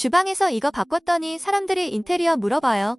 주방에서 이거 바꿨더니 사람들이 인테리어 물어봐요.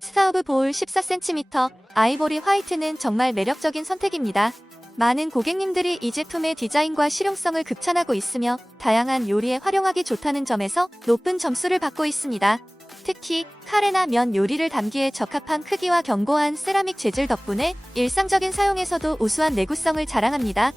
스타우브 볼 14cm 아이보리 화이트는 정말 매력적인 선택입니다. 많은 고객님들이 이 제품의 디자인과 실용성을 극찬하고 있으며 다양한 요리에 활용하기 좋다는 점에서 높은 점수를 받고 있습니다. 특히 카레나 면 요리를 담기에 적합한 크기와 견고한 세라믹 재질 덕분에 일상적인 사용에서도 우수한 내구성을 자랑합니다.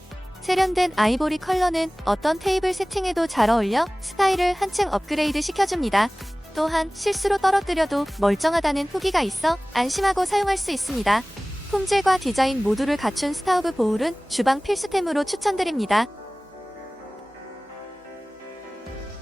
세련된 아이보리 컬러는 어떤 테이블 세팅에도 잘 어울려 스타일을 한층 업그레이드 시켜줍니다. 또한 실수로 떨어뜨려도 멀쩡하다는 후기가 있어 안심하고 사용할 수 있습니다. 품질과 디자인 모두를 갖춘 스타우브 보울은 주방 필수템으로 추천드립니다.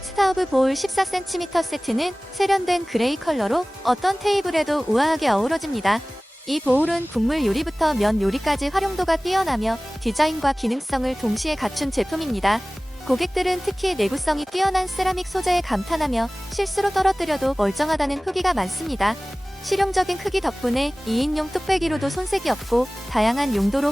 스타우브 보울 14cm 세트는 세련된 그레이 컬러로 어떤 테이블에도 우아하게 어우러집니다. 이 보울은 국물 요리부터 면 요리까지 활용도가 뛰어나며 디자인과 기능성을 동시에 갖춘 제품입니다. 고객들은 특히 내구성이 뛰어난 세라믹 소재에 감탄하며 실수로 떨어뜨려도 멀쩡하다는 후기가 많습니다. 실용적인 크기 덕분에 2인용 뚝배기로도 손색이 없고 다양한 용도로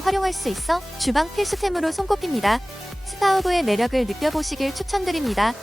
활용할 수 있어 주방 필수템으로 손꼽힙니다. 스타우브의 매력을 느껴보시길 추천드립니다.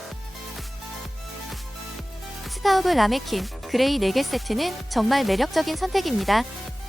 스타우브 라메킨 그레이 4개 세트는 정말 매력적인 선택입니다.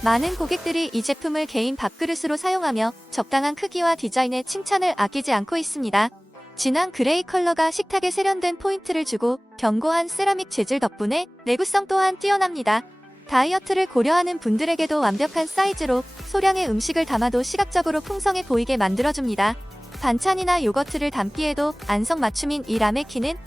많은 고객들이 이 제품을 개인 밥그릇으로 사용하며 적당한 크기와 디자인에 칭찬을 아끼지 않고 있습니다. 진한 그레이 컬러가 식탁에 세련된 포인트를 주고 견고한 세라믹 재질 덕분에 내구성 또한 뛰어납니다. 다이어트를 고려하는 분들에게도 완벽한 사이즈로 소량의 음식을 담아도 시각적으로 풍성해 보이게 만들어줍니다. 반찬이나 요거트를 담기에도 안성맞춤인 이 라메키는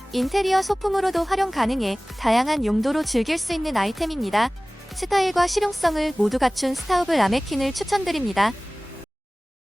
인테리어 소품으로도 활용 가능해 다양한 용도로 즐길 수 있는 아이템입니다. 스타일과 실용성을 모두 갖춘 스타우브 라메킨을 추천드립니다.